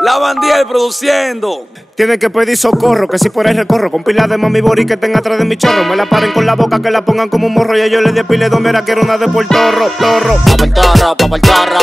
La bandía produciendo. Tiene que pedir socorro, que si por ahí recorro Con pila de mami bori que estén atrás de mi chorro Me la paren con la boca, que la pongan como un morro Y ellos le di pile donde era quiero una de por torro, torro el torro, el torro el torro,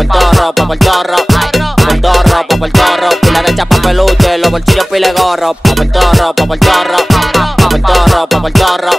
el torro el torro, el torro Pila de chapa peluche, los bolsillos pile gorro Papa el torro, papa el torro Papa el torro, papa el torro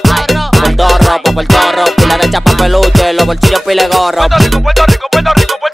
el torro, papa el torro Pila de chapa peluche, los bolsillos pile gorro Puerto Rico, Puerto Rico, Puerto Rico, Puerto Rico,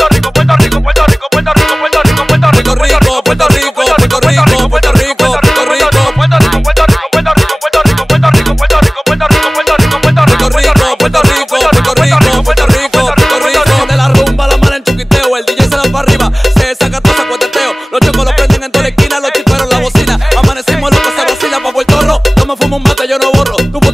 Puerto Rico, Puerto Rico, Puerto Rico, Puerto Rico, Puerto Rico, Puerto Rico, Puerto Rico, Puerto Rico, Puerto Rico, Puerto Rico, Puerto Rico, Puerto Rico, Puerto Rico, Puerto Rico, Puerto Rico, Puerto Rico, Puerto Rico, Puerto Rico, de la rumba la mano en chuquiteo, el DJ se la para arriba, se saca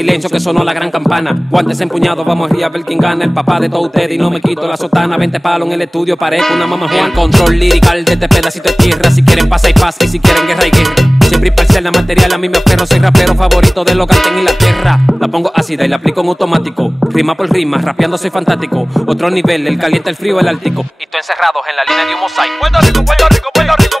silencio que sonó la gran campana. Guantes empuñados, vamos a ver quién gana. El papá de todos ustedes y no me quito la sotana. 20 palos en el estudio, parezco una mamá Juan. Control lirical de este pedacito de tierra. Si quieren paz y paz y si quieren guerra y guerra. Siempre imparcial la material, a mí me aferro. Soy rapero favorito de los en la tierra. La pongo ácida y la aplico en automático. Rima por rima, rapeando soy fantástico. Otro nivel, el caliente, el frío, el altico. Y tú encerrados en la línea de un mosaico. Puerto Rico, Puerto Rico, Puerto Rico,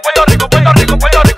Puerto Rico, Puerto Rico, Puerto Rico, Puerto Rico,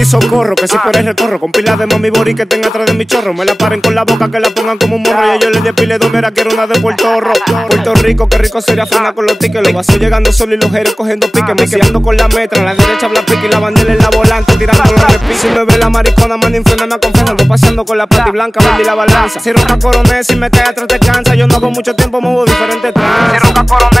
Pedir socorro, que si por ahí recorro Con pila de mami bori que estén atrás de mi chorro Me la paren con la boca, que la pongan como un morro Y ellos le di pile donde era quiero una de Puerto Rico. Puerto Rico, qué rico sería frenar con los tickets Los vasos llegando solo y los jeros cogiendo pique Me quedando con la metra, la derecha habla pique Y la bandera en la volante, tirando los repiques Si me ve la maricona, manda infierno, me confesa Ando paseando con la pati blanca, vendí la balanza. Si ronca coroné, si me cae atrás te cansa Yo no hago mucho tiempo, muevo diferentes trans Si ronca coroné,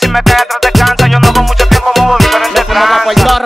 si me cae atrás te cansa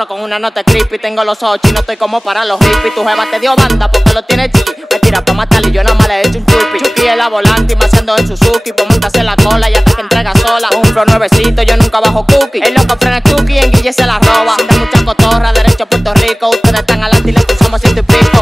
con una nota creepy. Tengo los ojos chinos, estoy como para los hippies. Tu jeva te dio banda porque lo tiene chiqui. Me tira pa' matar y yo nada más le he hecho un chupi. Chucky es la volante y me haciendo en Suzuki. Pues montase la cola y hasta que entrega sola. Un flow nuevecito, yo nunca bajo cookie. El loco frena Chucky y en Guille se la roba. Sin mucha cotorra, derecho a Puerto Rico. Ustedes están adelante y le cruzamos ciento y pico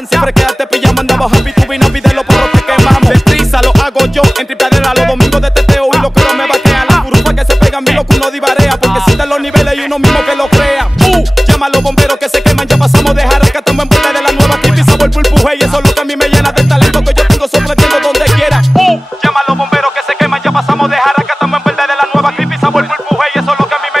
siempre quedaste pillando andamos happy tu vino pide los porros te quemamos deprisa lo hago yo en tripladera los domingos de teteo y los coros me vaquean las burbujas que se pegan mi loco uno divarea porque sienten los niveles y uno mismo que lo crea uh, llama a los bomberos que se queman ya pasamos de jaraca estamos en vuelta de la nueva creepy sabor pulpuje y eso es lo que a mí me llena del talento que yo tengo sorprendiendo donde quiera uh, llama a los bomberos que se queman ya pasamos de jaraca estamos en vuelta de la nueva creepy sabor pulpuje y eso es lo que a mí me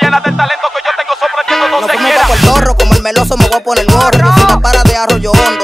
llena del talento que yo tengo sorprendiendo donde quiera pa' Puerto Rico, como el meloso me voy a poner gorro. Yo soy la para de arroyo hondo.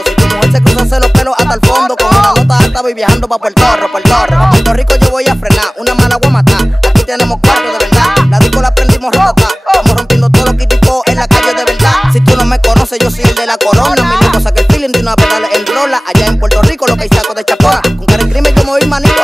Alta voy viajando pa' Puerto Rico, Puerto Rico. A Puerto Rico yo voy a frenar, una mala voy a matar. Aquí tenemos cuatro de verdad. La disco la prendimos ratatá. Estamos rompiendo todo lo que tipo en la calle de verdad. Si tú no me conoces, yo soy el de la corona. Mi loco saca el feeling de una vez dale en rola. Allá en Puerto Rico lo que hay saco de chapora. Con cara en crimen yo me manito.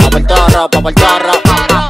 Papa el torro, papa el torro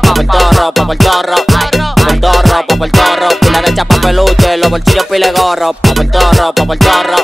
Papa el torro, papa el torro Papa el torro, papa el torro Pila de chapa peluche, los bolsillos pile gorro Papa el torro, papa el torro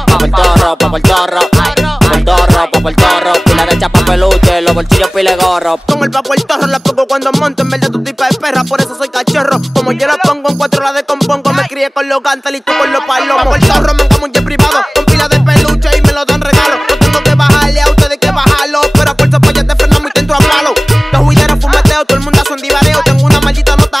Papa el torro, papa el torro El torro, papa el torro. Pila de chapa peluche, los bolsillos pile gorro. Con el papo el torro la pongo cuando monto En verdad tu tipa es perra, por eso soy cachorro. Como yo la pongo en cuatro la descompongo Me crié con los gantel y tú con los palomos. Papo el torro me como un jet privado Con pila de peluche y me lo dan regalo. No tengo que bajarle a ustedes que bajarlo Pero a fuerza pa' allá te frenamos y te entro a palo. Los juideros fumeteo, todo el mundo hace un divareo Tengo una maldita nota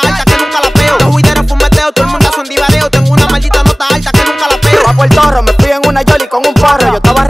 alta que nunca la peo Los juideros fumeteo, todo el mundo hace un divareo Tengo una maldita nota alta que nunca la peo Pa' Puerto Rico, me fui en una yoli con un porro. Yo estaba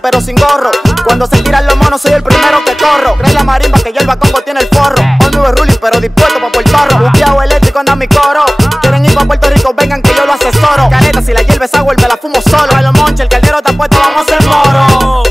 pero sin gorro. Cuando se tiran los monos soy el primero que corro. Trae la marimba que yo el tiene el forro. Hoy voy ruling pero dispuesto pa' Puerto Rico. Buqueado eléctrico anda mi coro. Quieren ir pa' Puerto Rico, vengan que yo lo asesoro. Caleta, si la hierba es agua, me la fumo solo. A los monches, el caldero está puesto, vamos a hacer moro.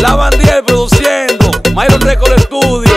La bandía produciendo, Myron Record Studio,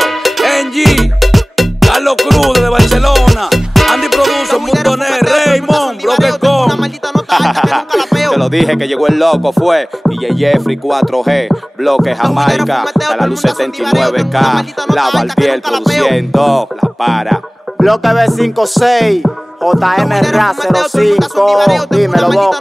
dije que llegó el loco, fue DJ Jeffrey 4G, bloque Jamaica, a la luz 79K, la Valdiel produciendo, la para. Bloque B56, JMRA 05, dímelo boca.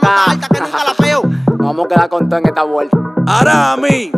Vamos a quedar con todo en esta vuelta. Arami,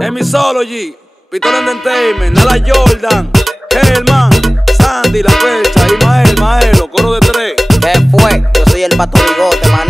Emisology, Pitol Entertainment, Nala Jordan, Helman, Sandy, La Percha, Ismael, Maelo, coro de tres. ¿Qué fue? Yo soy el pato bigote, manito, eh. ¿Qué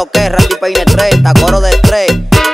lo que es Randy Peine 30, coro de tres?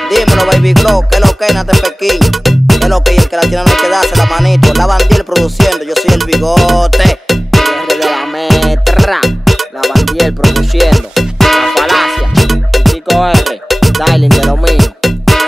Dímelo, baby glow, ¿qué lo que es Nate Pekín? ¿Qué lo que y el que la tiene no hay que darse la manito? La bandiel produciendo, yo soy el bigote. R de la metra, la bandiel produciendo, la falacia, chico R, Darling de lo mío.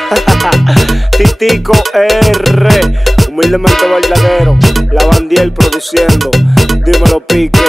Titico R, humildemente verdadero, la bandiel produciendo, dímelo pique,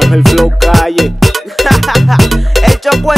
Ángel Flow Calle. El choco